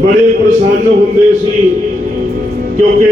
ਬੜੇ ਪ੍ਰਸੰਨ ਹੁੰਦੇ ਸੀ, ਕਿਉਂਕਿ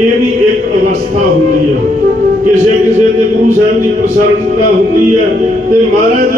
ਇਹ ਵੀ ਇੱਕ ਅਵਸਥਾ ਹੁੰਦੀ ਹੈ। ਕਿਸੇ ਕਿਸੇ ਤੇ ਗੁਰੂ ਸਾਹਿਬ ਦੀ ਪ੍ਰਸੰਨਤਾ ਹੁੰਦੀ ਹੈ ਤੇ ਮਹਾਰਾਜ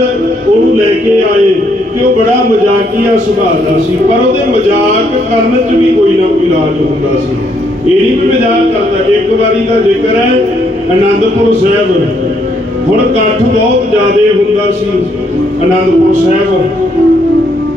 ਉਹਨੂੰ ਲੈ ਕੇ ਆਏ ਕਿ ਉਹ ਬੜਾ ਮਜ਼ਾਕੀਆ ਸੁਭਾਅ ਦਾ ਸੀ। ਪਰ ਉਹਦੇ ਮਜ਼ਾਕ ਕਰਨ 'ਚ ਵੀ ਕੋਈ ਨਾ ਕੋਈ ਰਾਜ ਹੁੰਦਾ ਸੀ। ਇਹ ਨਹੀਂ ਵੀ ਮਜ਼ਾਕ ਕਰਦਾ। ਇੱਕ ਵਾਰੀ ਦਾ ਜ਼ਿਕਰ ਹੈ ਆਨੰਦਪੁਰ ਸਾਹਿਬ। ਹੁਣ ਇਕੱਠ ਬਹੁਤ ਜ਼ਿਆਦਾ ਹੁੰਦਾ ਸੀ ਆਨੰਦਪੁਰ ਸਾਹਿਬ।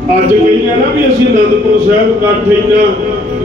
ਅੱਜ ਕਹਿੰਦੇ ਨਾ ਵੀ ਅਸੀਂ ਅਨੰਦਪੁਰ ਸਾਹਿਬ ਇਕੱਠ ਇੰਨਾ,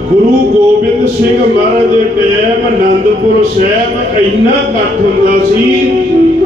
ਗੁਰੂ ਗੋਬਿੰਦ ਸਿੰਘ ਮਹਾਰਾਜ ਦੇ ਟਾਈਮ ਅਨੰਦਪੁਰ ਸਾਹਿਬ ਇੰਨਾ ਇਕੱਠ ਹੁੰਦਾ ਸੀ,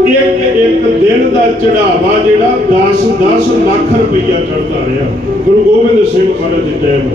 ਇੱਕ ਇੱਕ ਦਿਨ ਦਾ ਚੜਾਵਾ ਜਿਹੜਾ 10 10 ਲੱਖ ਰੁਪਈਆ ਚੜਦਾ ਰਿਹਾ ਗੁਰੂ ਗੋਬਿੰਦ ਸਿੰਘ ਮਹਾਰਾਜ ਦੇ ਟਾਈਮ।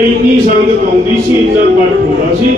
ਇੰਨੀ ਸੰਗਤ ਆਉਂਦੀ ਸੀ, ਇੰਨਾ ਇਕੱਠ ਹੁੰਦਾ ਸੀ।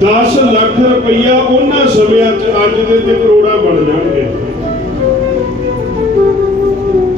10 ਲੱਖ ਰੁਪਈਆ ਉਹਨਾਂ ਸਮਿਆਂ 'ਚ ਅੱਜ ਦੇ ਤੇ ਕਰੋੜਾਂ ਬਣ ਜਾਣਗੇ।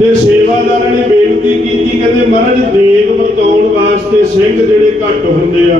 ਤੇ ਸੇਵਾਦਾਰਾਂ ਨੇ ਬੇਨਤੀ ਕੀਤੀ, ਕਹਿੰਦੇ ਮਹਾਰਾਜ, ਦੇਗ ਵਰਤਾਉਣ ਵਾਸਤੇ ਸਿੰਘ ਜਿਹੜੇ ਘੱਟ ਹੁੰਦੇ ਆ।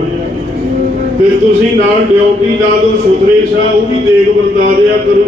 ਤੇ ਤੁਸੀਂ ਨਾਲ ਡਿਊਟੀ ਲਾ ਦਿਓ ਸੁਧਰੇ ਸ਼ਾਹ, ਉਹ ਵੀ ਦੇਗ ਵਰਤਾ ਦਿਆ ਕਰੂ।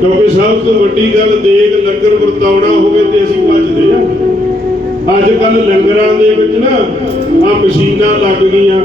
ਕਿਉਂਕਿ ਸਭ ਤੋਂ ਵੱਡੀ ਗੱਲ ਦੇਗ ਲੰਗਰ ਵਰਤਾਉਣਾ ਹੋਵੇ ਤੇ ਅਸੀਂ ਭੱਜਦੇ ਆ। ਅੱਜ ਕੱਲ ਲੰਗਰਾਂ ਦੇ ਵਿੱਚ ਨਾ ਆ ਮਸ਼ੀਨਾਂ ਲੱਗ ਗਈਆਂ।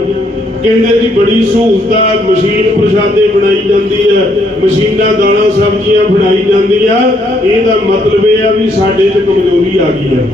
ਕਹਿੰਦੇ ਜੀ ਬੜੀ ਸਹੂਲਤ ਮਸ਼ੀਨ ਪ੍ਰਸ਼ਾਦੇ ਬਣਾਈ ਜਾਂਦੀ ਹੈ, ਮਸ਼ੀਨਾਂ ਦਾਲਾਂ ਸਬਜ਼ੀਆਂ ਬਣਾਈ ਜਾਂਦੀਆਂ। ਇਹਦਾ ਮਤਲਬ ਇਹ ਆ ਵੀ ਸਾਡੇ 'ਚ ਕਮਜ਼ੋਰੀ ਆ ਗਈ ਹੈ।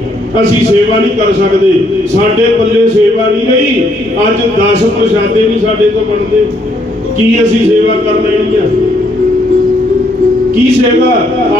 ਅਸੀਂ ਸੇਵਾ ਨਹੀਂ ਕਰ ਸਕਦੇ। ਸਾਡੇ ਪੱਲੇ ਸੇਵਾ ਨਹੀਂ ਰਹੀ। ਅੱਜ 10 ਪ੍ਰਸ਼ਾਦੇ ਵੀ ਸਾਡੇ ਤੋਂ ਬਣਦੇ। ਕੀ ਅਸੀਂ ਸੇਵਾ ਕਰ ਲੈਣੀ ਆ ਕੀ ਸੇਵਾ?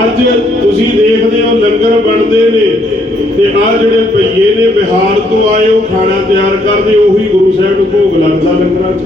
ਅੱਜ ਤੁਸੀਂ ਦੇਖਦੇ ਹੋ ਲੰਗਰ ਬਣਦੇ ਨੇ। ਤੇ ਆ ਜਿਹੜੇ ਭਈਏ ਨੇ ਬਿਹਾਰ ਤੋਂ ਆਏ, ਉਹ ਖਾਣਾ ਤਿਆਰ ਕਰਦੇ, ਉਹੀ ਗੁਰੂ ਸਾਹਿਬ ਨੂੰ ਭੋਗ ਲੱਗਦਾ ਲੰਗਰਾਂ 'ਚ।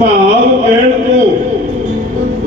ਭਾਵ ਕਹਿਣ ਤੋਂ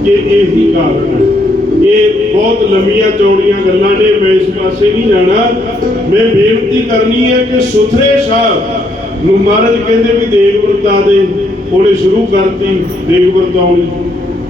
ਕਿ ਇਹੀ ਕਾਰਨ ਹੈ। ਇਹ ਬਹੁਤ ਲੰਮੀਆਂ ਚੌੜੀਆਂ ਗੱਲਾਂ ਨੇ, ਮੈਂ ਇਸ ਪਾਸੇ ਨਹੀਂ ਜਾਣਾ। ਮੈਂ ਬੇਨਤੀ ਕਰਨੀ ਹੈ ਕਿ ਸੁਥਰੇ ਸਾਹਿਬ ਨੂੰ ਮਹਾਰਾਜ ਕਹਿੰਦੇ ਵੀ ਦੇਗ ਵਰਤਾ ਦੇ, ਉਹਨੇ ਸ਼ੁਰੂ ਕਰਤੀ ਦੇਗ ਵਰਤਾਉਣੀ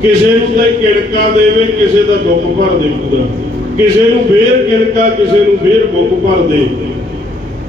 ਕਿਸੇ ਨੂੰ ਤਾਂ ਕਿਣਕਾ ਦੇਵੇ, ਕਿਸੇ ਦਾ ਦੁੱਖ ਭਰ ਦੇ ਪੂਰਾ ਕਿਸੇ ਨੂੰ ਫੇਰ ਕਿਣਕਾ ਕਿਸੇ ਨੂੰ ਫੇਰ ਦੁੱਖ ਭਰ ਦੇ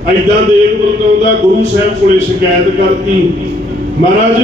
ਐਦਾਂ ਦੇਗ ਵਰਤਾਉਂਦਾ ਗੁਰੂ ਸਾਹਿਬ ਕੋਲੇ ਸ਼ਿਕਾਇਤ ਕਰਤੀ, ਮਹਾਰਾਜ,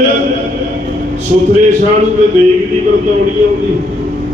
ਸੁਥਰੇ ਸ਼ਾਹ ਤੇ ਦੇਗ ਦੀ ਵਰਤਾਉਣੀ ਆਉਂਦੀ।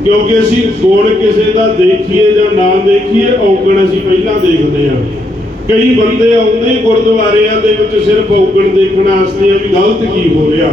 ਕਿਉਂਕਿ ਅਸੀਂ ਗੁਣ ਕਿਸੇ ਦਾ ਦੇਖੀਏ ਜਾਂ ਨਾ ਦੇਖੀਏ, ਔਗਣ ਅਸੀਂ ਪਹਿਲਾਂ ਦੇਖਦੇ ਹਾਂ। ਕਈ ਬੰਦੇ ਆਉਂਦੇ ਗੁਰਦੁਆਰਿਆਂ ਦੇ ਵਿੱਚ ਸਿਰਫ ਔਗਣ ਦੇਖਣ ਵਾਸਤੇ ਆ ਵੀ ਗਲਤ ਕੀ ਹੋ ਰਿਹਾ।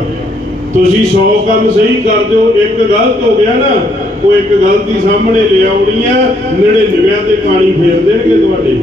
ਤੁਸੀਂ 100 ਕੰਮ ਸਹੀ ਕਰ ਦਿਓ, ਇੱਕ ਗਲਤ ਹੋ ਗਿਆ ਨਾ ਉਹ ਇੱਕ ਗਲਤੀ ਸਾਹਮਣੇ ਲੈ ਆ 99 ਤੇ ਪਾਣੀ ਫੇਰ ਦੇਣਗੇ ਤੁਹਾਡੇ।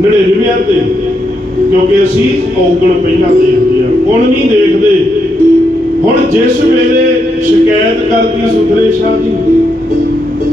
99 ਤੇ, ਕਿਉਂਕਿ ਅਸੀਂ ਔਗਣ ਪਹਿਲਾਂ ਦੇਖਦੇ ਆ। ਹੁਣ ਨਹੀਂ ਦੇਖਦੇ। ਹੁਣ ਜਿਸ ਵੇਲੇ ਸ਼ਿਕਾਇਤ ਕਰਦੀ ਸੁਥਰੇ ਸ਼ਾਹ ਜੀ,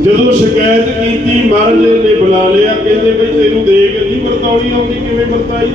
ਜਦੋਂ ਸ਼ਿਕਾਇਤ ਕੀਤੀ, ਮਹਾਰਾਜ ਨੇ ਬੁਲਾ ਲਿਆ, ਕਹਿੰਦੇ ਬਈ ਤੈਨੂੰ ਦੇਖ ਨਹੀਂ ਵਰਤਾਉਣੀ ਆਉਂਦੀ, ਕਿਵੇਂ ਵਰਤਾਈ?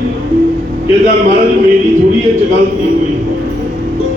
ਕਹਿੰਦਾ, ਮਹਾਰਾਜ, ਮੇਰੀ ਥੋੜੀ ਇਹ ਚ ਗਲਤੀ ਹੋਈ।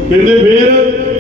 ਕਹਿੰਦੇ, ਫੇਰ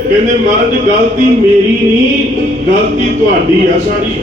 ਕਹਿੰਦੇ ਮਹਾਰਾਜ ਗਲਤੀ ਮੇਰੀ ਨਹੀਂ ਗਲਤੀ ਤੁਹਾਡੀ ਆ ਸਾਰੀ।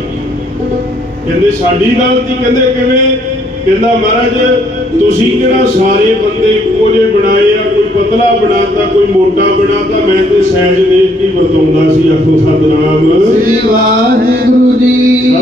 ਕਹਿੰਦੇ ਸਾਡੀ ਗਲਤੀ? ਕਹਿੰਦੇ ਕਿਵੇਂ? ਕਹਿੰਦਾ ਮਹਾਰਾਜ ਤੁਸੀਂ ਕਿਹੜਾ ਸਾਰੇ ਬੰਦੇ ਇੱਕੋ ਜਿਹੇ ਬਣਾਏ ਆ ਕੋਈ ਪਤਲਾ ਬਣਾਤਾ ਕੋਈ ਮੋਟਾ ਬਣਾਤਾ ਮੈਂ ਤੇ ਸਹਿਜ ਦੇਖ ਕੇ ਹੀ ਵਰਤਾਉਂਦਾ ਸੀ ਆਖੋ ਸਤਨਾਮ। ਸ੍ਰੀ ਵਾਹਿਗੁਰੂ ਜੀ।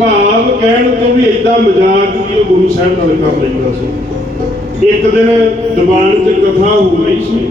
ਭਾਵ ਕਹਿਣ ਤੋਂ ਵੀ ਏਦਾਂ ਮਜ਼ਾਕ ਵੀ ਉਹ ਗੁਰੂ ਸਾਹਿਬ ਨਾਲ ਕਰ ਲੈਂਦਾ ਸੀ। ਇੱਕ ਦਿਨ ਦੀਵਾਨ 'ਚ ਕਥਾ ਹੋ ਰਹੀ ਸੀ।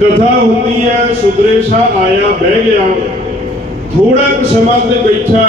ਕਥਾ ਹੁੰਦੀ ਹੈ ਸੁਦਰੇ ਸ਼ਾਹ ਆਇਆ, ਬਹਿ ਗਿਆ। ਥੋੜਾ ਕੁ ਸਮਾਂ ਤੇ ਬੈਠਾ,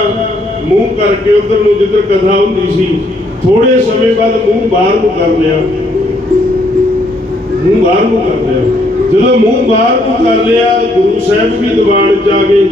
ਮੂੰਹ ਕਰਕੇ ਉਧਰ ਨੂੰ ਜਿੱਧਰ ਕਥਾ ਹੁੰਦੀ ਸੀ ਥੋੜੇ ਸਮੇਂ ਬਾਅਦ ਮੂੰਹ ਬਾਹਰ ਨੂੰ ਕਰ ਲਿਆ। ਮੂੰਹ ਬਾਹਰ ਨੂੰ ਕਰ ਲਿਆ। ਜਦੋਂ ਮੂੰਹ ਬਾਹਰ ਨੂੰ ਕਰ ਲਿਆ, ਗੁਰੂ ਸਾਹਿਬ ਵੀ ਦੀਵਾਨ 'ਚ ਆ ਗਏ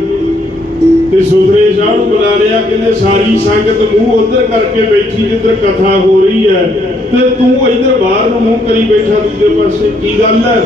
ਤੇ ਸੁਧਰੇ ਸ਼ਾਹ ਨੂੰ ਬੁਲਾ ਲਿਆ, ਕਹਿੰਦੇ, ਸਾਰੀ ਸੰਗਤ ਮੂੰਹ ਉਧਰ ਕਰਕੇ ਬੈਠੀ ਜਿੱਧਰ ਕਥਾ ਹੋ ਰਹੀ ਹੈ ਤੇ ਤੂੰ ਇਧਰ ਬਾਹਰ ਨੂੰ ਮੂੰਹ ਕਰੀ ਬੈਠਾ ਦੂਜੇ ਪਾਸੇ। ਕੀ ਗੱਲ ਹੈ?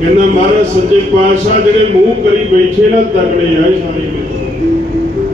ਕਹਿੰਦਾ, ਮਹਾਰਾਜ, ਸੱਚੇ ਪਾਤਸ਼ਾਹ ਜਿਹੜੇ ਮੂੰਹ ਕਰੀ ਬੈਠੇ ਨਾ ਤਗੜੇ ਆ ਇਹ ਸਾਰੇ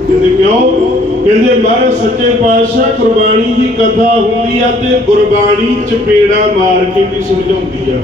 ਕਹਿੰਦੇ, ਕਿਉਂ? ਕਹਿੰਦੇ, ਮਹਾਰਾਜ, ਸੱਚੇ ਪਾਤਸ਼ਾਹ ਕੁਰਬਾਨੀ ਦੀ ਕਥਾ ਹੁੰਦੀ ਆ ਤੇ ਗੁਰਬਾਣੀ ਚਪੇੜਾ ਮਾਰ ਕੇ ਵੀ ਸਮਝਾਉਂਦੀ ਆ।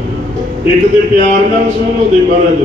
ਇੱਕ ਤੇ ਪਿਆਰ ਨਾਲ ਸਮਝਾਉਂਦੇ ਮਹਾਰਾਜ,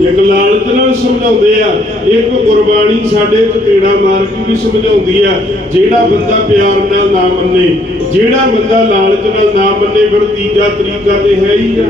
ਇੱਕ ਲਾਲਚ ਨਾਲ ਸਮਝਾਉਂਦੇ ਆ। ਇੱਕ ਗੁਰਬਾਣੀ ਸਾਡੇ ਚਪੇੜਾ ਮਾਰ ਕੇ ਵੀ ਸਮਝਾਉਂਦੀ ਆ। ਜਿਹੜਾ ਬੰਦਾ ਪਿਆਰ ਨਾਲ ਨਾ ਮੰਨੇ, ਜਿਹੜਾ ਬੰਦਾ ਲਾਲਚ ਨਾਲ ਨਾ ਮੰਨੇ, ਫਿਰ ਤੀਜਾ ਤਰੀਕਾ ਤੇ ਹੈ ਹੀ ਆ।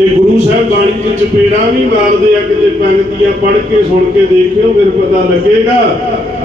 ਤੇ ਗੁਰੂ ਸਾਹਿਬ ਬਾਣੀ ਚ ਚਪੇੜਾ ਵੀ ਮਾਰਦੇ ਆ ਕਿਤੇ ਪੰਕਤੀਆਂ ਪੜ੍ਹ ਕੇ ਸੁਣ ਕੇ ਦੇਖਿਓ ਫਿਰ ਪਤਾ ਲੱਗੇਗਾ।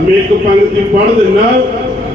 ਮੈਂ ਇੱਕ ਪੰਕਤੀ ਪੜ੍ਹ ਦਿੰਨਾ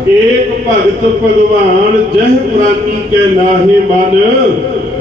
ਏਕ ਭਗਤ ਭਗਵਾਨ ਜਹ ਪ੍ਰਾਨੀ ਕੈ ਨਾਹੇ ਮਨ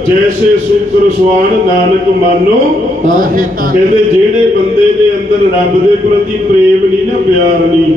ਜੈਸੇ ਸੁਕਰ ਸੁਆਨ ਨਾਨਕ ਮਾਨੋ। ਕਹਿੰਦੇ ਜਿਹੜੇ ਬੰਦੇ ਦੇ ਅੰਦਰ ਰੱਬ ਦੇ ਪ੍ਰਤੀ ਪ੍ਰੇਮ ਨਹੀਂ ਨਾ ਪਿਆਰ ਨਹੀਂ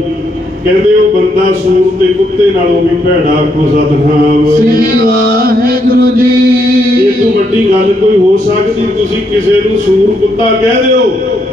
ਕਹਿੰਦੇ ਉਹ ਬੰਦਾ ਸੂਰ ਤੇ ਕੁੱਤੇ ਨਾਲੋਂ ਵੀ ਭੈੜਾ ਕੋ ਸਤਨਾਮ। ਸ੍ਰੀ ਵਾਹਿਗੁਰੂ ਇਹ ਜੀ ਤੋਂ ਵੱਡੀ ਗੱਲ ਕੋਈ ਹੋ ਸਕਦੀ ਤੁਸੀਂ ਕਿਸੇ ਨੂੰ ਸੂਰ ਕੁੱਤਾ ਕਹਿ ਦਿਓ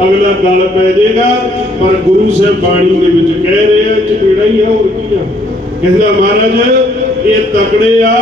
ਅਗਲਾ ਗੱਲ ਪੈ ਜਾਏਗਾ ਪਰ ਗੁਰੂ ਸਾਹਿਬ ਬਾਣੀ ਦੇ ਵਿੱਚ ਕਹਿ ਰਹੇ ਆ ਚਪੇੜਾ ਹੀ ਆ ਹੋਰ ਕੀ ਆ? ਕਹਿੰਦਾ ਮਹਾਰਾਜ ਇਹ ਤਕੜੇ ਆ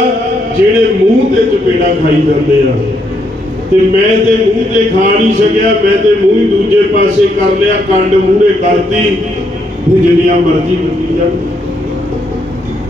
ਜਿਹੜੇ ਮੂੰਹ ਤੇ ਚਪੇੜਾ ਖਾਈ ਜਾਂਦੇ ਆ। ਤੇ ਮੈਂ ਤੇ ਮੂੰਹ ਤੇ ਖਾ ਨਹੀਂ ਸਕਿਆ ਮੈਂ ਤੇ ਮੂੰਹ ਹੀ ਦੂਜੇ ਪਾਸੇ ਕਰ ਲਿਆ ਕੰਡ ਮੂਹਰੇ ਕਰਤੀ। ਵੀ ਜਿੰਨੀਆਂ ਮਰਜ਼ੀ ਬੰਦੀ ਜਾਣ।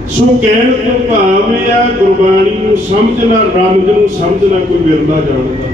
ਸੋ ਕਹਿਣ ਤੋਂ ਭਾਵ ਇਹ ਆ, ਗੁਰਬਾਣੀ ਨੂੰ ਸਮਝਣਾ ਰਮਜ ਨੂੰ ਸਮਝਣਾ ਕੋਈ ਵਿਰਲਾ ਜਾਣਦਾ।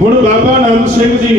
ਹੁਣ ਬਾਬਾ ਨੰਦ ਸਿੰਘ ਜੀ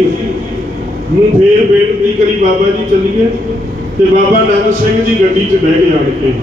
ਨੂੰ ਫੇਰ ਬੇਨਤੀ ਕਰੀ ਬਾਬਾ ਜੀ ਚੱਲੀਏ ਤੇ ਬਾਬਾ ਨੰਦ ਸਿੰਘ ਜੀ ਗੱਡੀ 'ਚ ਬਹਿ ਕੇ ਆਣ ਕੇ,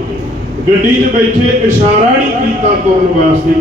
ਗੱਡੀ 'ਚ ਬੈਠੇ ਇਸ਼ਾਰਾ ਨਹੀਂ ਕੀਤਾ ਤੁਰਨ ਵਾਸਤੇ।